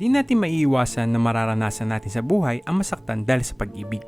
Di natin maiiwasan na mararanasan natin sa buhay ang masaktan dahil sa pag-ibig.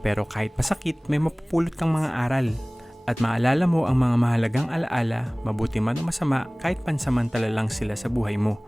Pero kahit masakit, may mapupulot kang mga aral. At maalala mo ang mga mahalagang alaala, mabuti man o masama, kahit pansamantala lang sila sa buhay mo.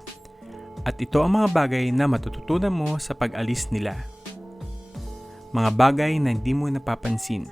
At ito ang mga bagay na matututunan mo sa pag-alis nila. Mga bagay na hindi mo napapansin.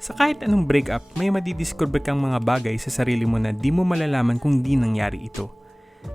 Sa kahit anong breakup, may madidiscover kang mga bagay sa sarili mo na di mo malalaman kung di nangyari ito.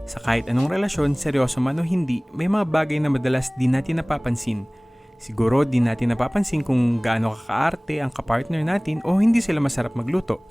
Sa kahit anong relasyon, seryoso man o hindi, may mga bagay na madalas di natin napapansin. Siguro di natin napapansin kung gaano kakaarte ang kapartner natin o hindi sila masarap magluto.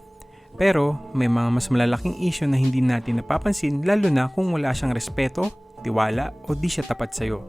Pero may mga mas malalaking issue na hindi natin napapansin lalo na kung wala siyang respeto, tiwala o di siya tapat sa'yo.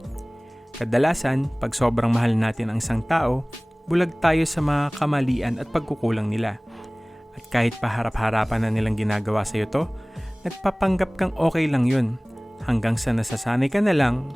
Kadalasan, pag sobrang mahal natin ang isang tao, bulag tayo sa mga kamalian at pagkukulang nila. At kahit paharap-harapan na nilang ginagawa sa'yo to, nagpapanggap kang okay lang yun. Hanggang sa nasasanay ka na lang,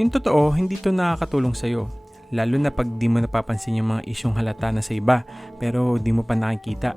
yung totoo, hindi to nakakatulong sa'yo. Lalo na pag di mo napapansin yung mga isyong halata na sa iba, pero di mo pa nakikita.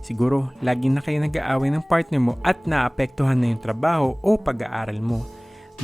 Siguro, lagi na kayo nag-aaway ng partner mo at naapektuhan na yung trabaho o pag-aaral mo.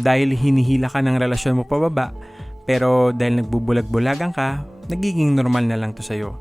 Dahil hinihila ka ng relasyon mo pababa, pero dahil nagbubulag-bulagan ka, nagiging normal na lang to sa'yo.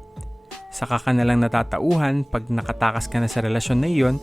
Saka ka na lang natatauhan pag nakatakas ka na sa relasyon na iyon,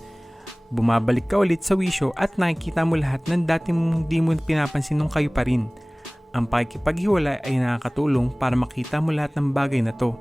bumabalik ka ulit sa wisyo at nakikita mo lahat ng dati mong di mo pinapansin nung kayo pa rin. Ang pakikipaghiwalay ay nakakatulong para makita mo lahat ng bagay na to.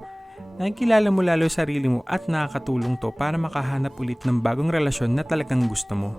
Nakikilala mo lalo sa sarili mo at nakakatulong to para makahanap ulit ng bagong relasyon na talagang gusto mo.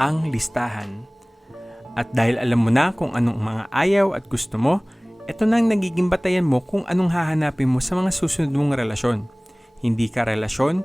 Ang listahan At dahil alam mo na kung anong mga ayaw at gusto mo, ito na ang nagiging batayan mo kung anong hahanapin mo sa mga susunod mong relasyon. Hindi ka relasyon,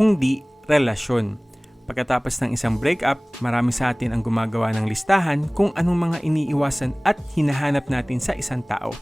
kundi relasyon. Pagkatapos ng isang breakup, marami sa atin ang gumagawa ng listahan kung anong mga iniiwasan at hinahanap natin sa isang tao.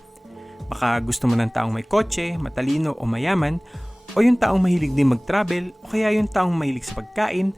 Baka gusto mo ng taong may kotse, matalino o mayaman, o yung taong mahilig din mag-travel, o kaya yung taong mahilig sa pagkain,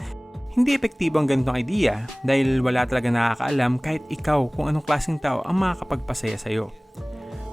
hindi epektibo ang ganitong idea dahil wala talaga nakakaalam kahit ikaw kung anong klaseng tao ang makakapagpasaya sa'yo.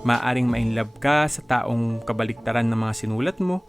Maaring ma-inlove ka sa taong kabaliktaran ng mga sinulat mo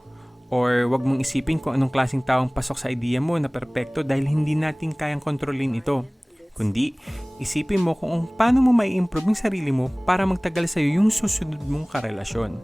or wag mong isipin kung anong klaseng taong pasok sa idea mo na perpekto dahil hindi natin kayang kontrolin ito. Kundi, isipin mo kung paano mo mai improve yung sarili mo para magtagal sa'yo yung susunod mong karelasyon.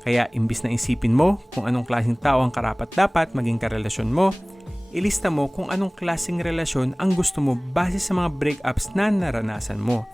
Kaya imbis na isipin mo kung anong klaseng tao ang karapat dapat maging karelasyon mo, ilista mo kung anong klaseng relasyon ang gusto mo base sa mga breakups na naranasan mo.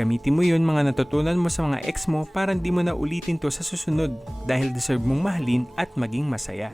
Gamitin mo yun mga natutunan mo sa mga ex mo para hindi mo na ulitin to sa susunod dahil deserve mong mahalin at maging masaya.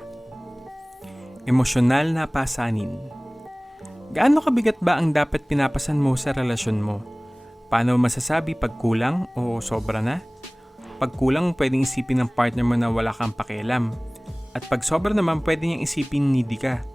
Emosyonal na pasanin Gaano kabigat ba ang dapat pinapasan mo sa relasyon mo? Paano masasabi pag kulang o sobra na? Pag kulang, pwedeng isipin ng partner mo na wala kang pakialam. At pag sobra naman, pwede niyang isipin needy ka.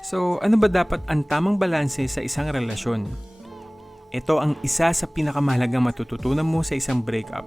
So, ano ba dapat ang tamang balanse sa isang relasyon? Ito ang isa sa pinakamahalagang matututunan mo sa isang breakup.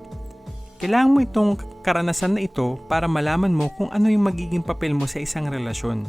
Kailangan mo itong karanasan na ito para malaman mo kung ano yung magiging papel mo sa isang relasyon.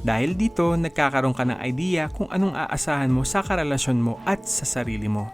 Dahil dito, nagkakaroon ka ng idea kung anong aasahan mo sa karelasyon mo at sa sarili mo.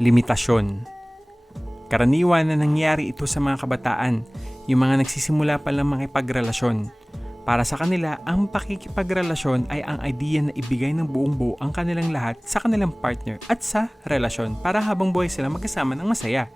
Limitasyon Karaniwan na nangyari ito sa mga kabataan, yung mga nagsisimula pa lang makipagrelasyon. Para sa kanila, ang pakikipagrelasyon ay ang idea na ibigay ng buong buo ang kanilang lahat sa kanilang partner at sa relasyon para habang buhay sila magkasama ng masaya.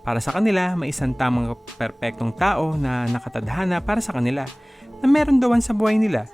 Para sa kanila, may isang tamang perpektong tao na nakatadhana para sa kanila na meron dawan sa buhay nila.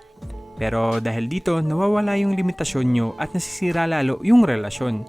Pero dahil dito, nawawala yung limitasyon nyo at nasisira lalo yung relasyon.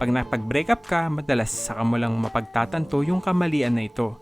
Pag napag-break up ka, madalas saka mo lang mapagtatanto yung kamalian na ito.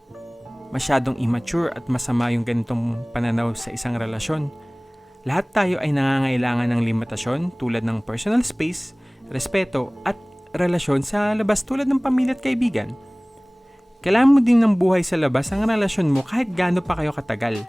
Masyadong immature at masama yung ganitong pananaw sa isang relasyon. Lahat tayo ay nangangailangan ng limitasyon tulad ng personal space, respeto at relasyon sa labas tulad ng pamilya at kaibigan. Kailangan mo din ng buhay sa labas ang relasyon mo kahit gaano pa kayo katagal.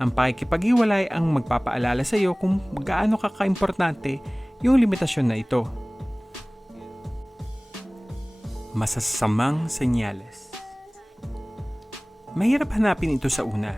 Ang pakikipaghiwalay ang magpapaalala sa iyo kung gaano ka kaimportante yung limitasyon na ito. Masasamang senyales Mahirap hanapin ito sa una,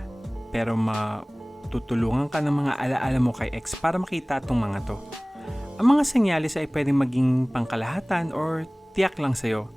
pero matutulungan ka ng mga alaala mo kay ex para makita itong mga to. Ang mga senyales ay pwedeng maging pangkalahatan or tiyak lang sa'yo.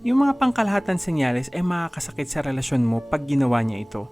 Yung mga pangkalahatan senyales ay makakasakit sa relasyon mo pag ginawa niya ito.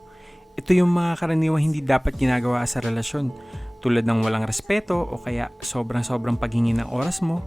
Ito yung mga karaniwang hindi dapat ginagawa sa relasyon. Tulad ng walang respeto o kaya sobrang-sobrang paghingi ng oras mo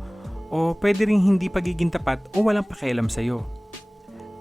o pwede rin hindi pagiging tapat o walang pakialam sa'yo.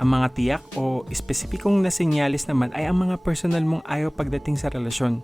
Ang mga tiyak o espesipikong na senyalis naman ay ang mga personal mong ayaw pagdating sa relasyon.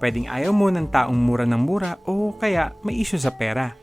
Pwedeng ayaw mo ng taong mura ng mura o kaya may issue sa pera.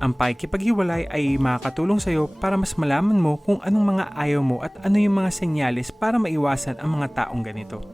Ang pakikipaghiwalay ay makakatulong sa'yo para mas malaman mo kung anong mga ayaw mo at ano yung mga senyalis para maiwasan ang mga taong ganito.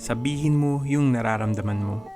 Sabihin mo yung nararamdaman mo.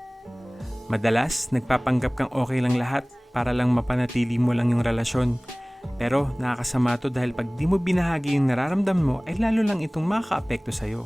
Madalas, nagpapanggap kang okay lang lahat para lang mapanatili mo lang yung relasyon. Pero nakakasama to dahil pag di mo binahagi yung nararamdaman mo ay lalo lang itong makakaapekto sa'yo.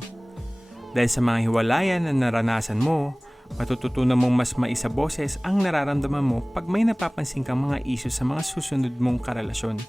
Dahil sa mga hiwalayan na naranasan mo, matututunan mong mas maisa boses ang nararamdaman mo pag may napapansin kang mga issues sa mga susunod mong karelasyon.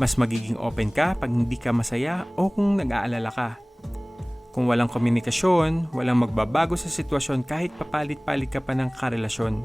Mas magiging open ka pag hindi ka masaya o kung nag-aalala ka. Kung walang komunikasyon, walang magbabago sa sitwasyon kahit papalit-palit ka pa ng karelasyon.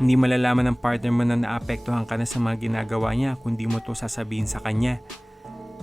Hindi malalaman ng partner mo na naapektuhan ka na sa mga ginagawa niya kung di mo to sasabihin sa kanya.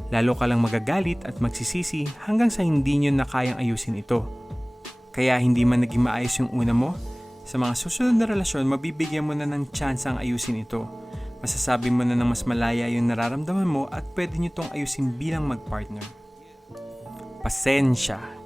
Lalo ka lang magagalit at magsisisi hanggang sa hindi nyo na kayang ayusin ito. Kaya hindi man naging maayos yung una mo, sa mga susunod na relasyon mabibigyan mo na ng chance ang ayusin ito. Masasabi mo na ng mas malaya yung nararamdaman mo at pwede nyo tong ayusin bilang magpartner pasensya.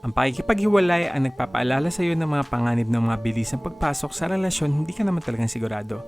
Ang pakikipaghiwalay ang nagpapaalala sa iyo ng mga panganib ng mga bilis ng pagpasok sa relasyon hindi ka naman talagang sigurado.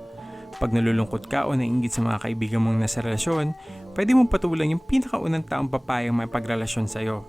Pag nalulungkot ka o nainggit sa mga kaibigan mong nasa relasyon, pwede mong patulang yung pinakaunang taong papayang may pagrelasyon sa iyo.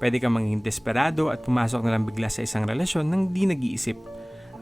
Pwede kang maging desperado at pumasok na lang bigla sa isang relasyon nang di nag-iisip.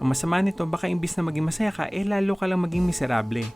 Ang masama nito, baka imbis na maging masaya ka, eh lalo ka lang maging miserable.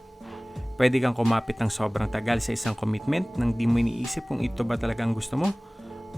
Pwede kang kumapit ng sobrang tagal sa isang commitment nang di mo iniisip kung ito ba talaga ang gusto mo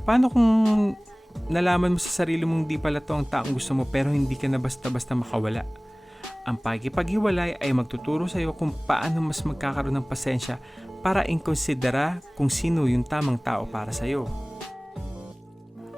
Paano kung nalaman mo sa sarili mong di pala to ang taong gusto mo pero hindi ka na basta-basta makawala? Ang pagkipaghiwalay ay magtuturo sa iyo kung paano mas magkakaroon ng pasensya para inkonsidera kung sino yung tamang tao para sa iyo.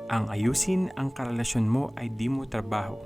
Ang ayusin ang karelasyon mo ay di mo trabaho.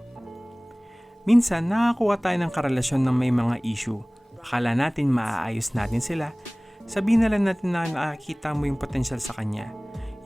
Minsan nakakuha tayo ng karelasyon ng may mga issue. Akala natin maaayos natin sila. Sabihin na lang natin na nakakita mo yung potensyal sa kanya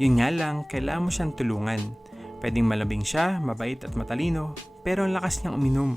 yun nga lang, kailangan mo siyang tulungan. Pwedeng malabing siya, mabait at matalino, pero ang lakas niyang uminom.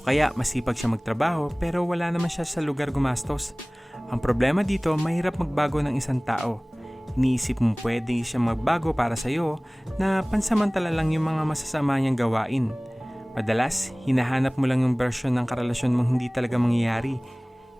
O kaya masipag siya magtrabaho pero wala naman siya sa lugar gumastos. Ang problema dito, mahirap magbago ng isang tao. Iniisip mo pwede siya magbago para sa iyo na pansamantala lang yung mga masasama niyang gawain. Madalas, hinahanap mo lang yung version ng karelasyon mong hindi talaga mangyayari.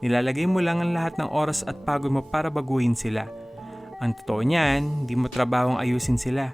Nilalagay mo lang ang lahat ng oras at pagod mo para baguhin sila ang totoo niyan, di mo trabahong ayusin sila.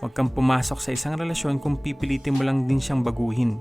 Huwag kang pumasok sa isang relasyon kung pipilitin mo lang din siyang baguhin.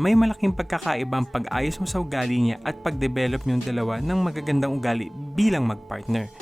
May malaking pagkakaiba ang pag-ayos mo sa ugali niya at pag-develop niyong dalawa ng magagandang ugali bilang magpartner.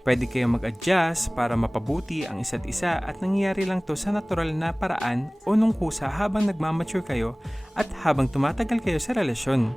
Pwede kayo mag-adjust para mapabuti ang isa't isa at nangyayari lang to sa natural na paraan o nung kusa habang nagmamature kayo at habang tumatagal kayo sa relasyon.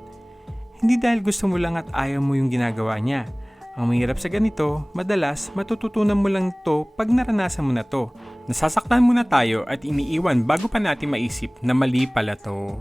Hindi dahil gusto mo lang at ayaw mo yung ginagawa niya ang mahirap sa ganito, madalas matututunan mo lang to pag naranasan mo na to. Nasasaktan muna tayo at iniiwan bago pa natin maisip na mali pala to.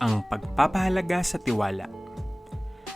Ang pagpapahalaga sa tiwala.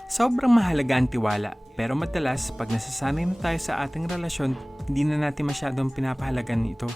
Sobrang mahalaga ang tiwala pero madalas pag nasasanay na tayo sa ating relasyon, hindi na natin masyadong pinapahalagan ito.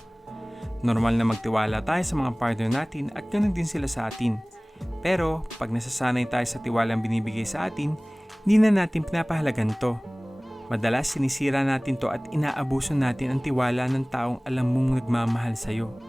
Normal na magtiwala tayo sa mga partner natin at ganoon din sila sa atin. Pero pag nasasanay tayo sa tiwalang binibigay sa atin, hindi na natin pinapahalagan to. Madalas sinisira natin to at inaabuso natin ang tiwala ng taong alam mong nagmamahal sa'yo.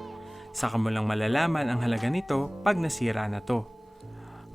Saka mo lang malalaman ang halaga nito pag nasira na to.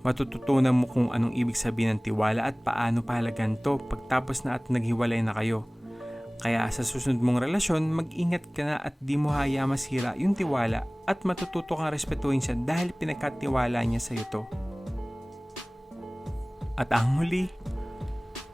Matututunan mo kung anong ibig sabihin ng tiwala at paano pahalagan to pagtapos na at naghiwalay na kayo. Kaya sa susunod mong relasyon, mag-ingat ka na at di mo haya masira yung tiwala at matututo kang respetuhin siya dahil pinagkatiwala niya sa iyo to. At ang huli,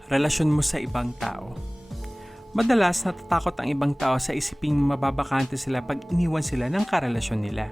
relasyon mo sa ibang tao. Madalas natatakot ang ibang tao sa isiping mababakante sila pag iniwan sila ng karelasyon nila.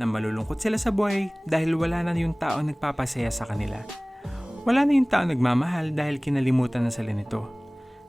Na malulungkot sila sa buhay dahil wala na yung tao nagpapasaya sa kanila. Wala na yung tao nagmamahal dahil kinalimutan na sila nito.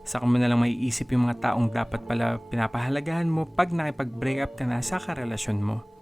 Saka mo na lang maiisip yung mga taong dapat pala pinapahalagahan mo pag nakipag-break up ka na sa karelasyon mo.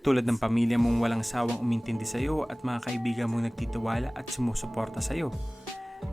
Tulad ng pamilya mong walang sawang umintindi sa iyo at mga kaibigan mong nagtitiwala at sumusuporta sa iyo.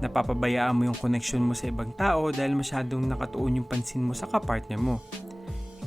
Napapabayaan mo yung connection mo sa ibang tao dahil masyadong nakatuon yung pansin mo sa kapartner mo.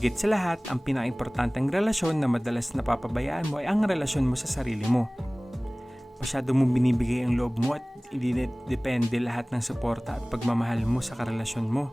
Higit sa lahat, ang pinakaimportanteng relasyon na madalas napapabayaan mo ay ang relasyon mo sa sarili mo. Masyado mong binibigay ang loob mo at depende lahat ng suporta at pagmamahal mo sa karelasyon mo.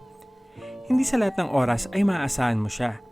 Hindi sa lahat ng oras ay maaasahan mo siya.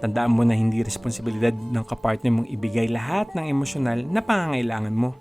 Tandaan mo na hindi responsibilidad ng kapartner mong ibigay lahat ng emosyonal na pangangailangan mo.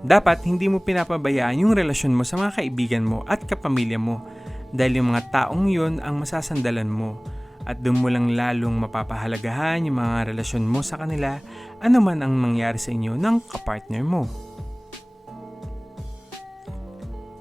Dapat hindi mo pinapabayaan yung relasyon mo sa mga kaibigan mo at kapamilya mo dahil yung mga taong yun ang masasandalan mo at doon mo lang lalong mapapahalagahan yung mga relasyon mo sa kanila ano man ang mangyari sa inyo ng kapartner mo.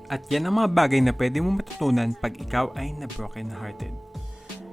At yan ang mga bagay na pwede mo matutunan pag ikaw ay na broken hearted.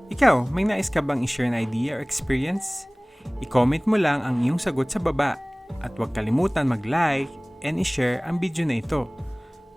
Ikaw, may nais ka bang i-share na idea or experience? I-comment mo lang ang iyong sagot sa baba at huwag kalimutan mag-like and i-share ang video na ito.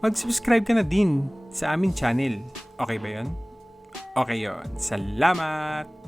Mag-subscribe ka na din sa aming channel. Okay ba yon? Okay yon. Salamat!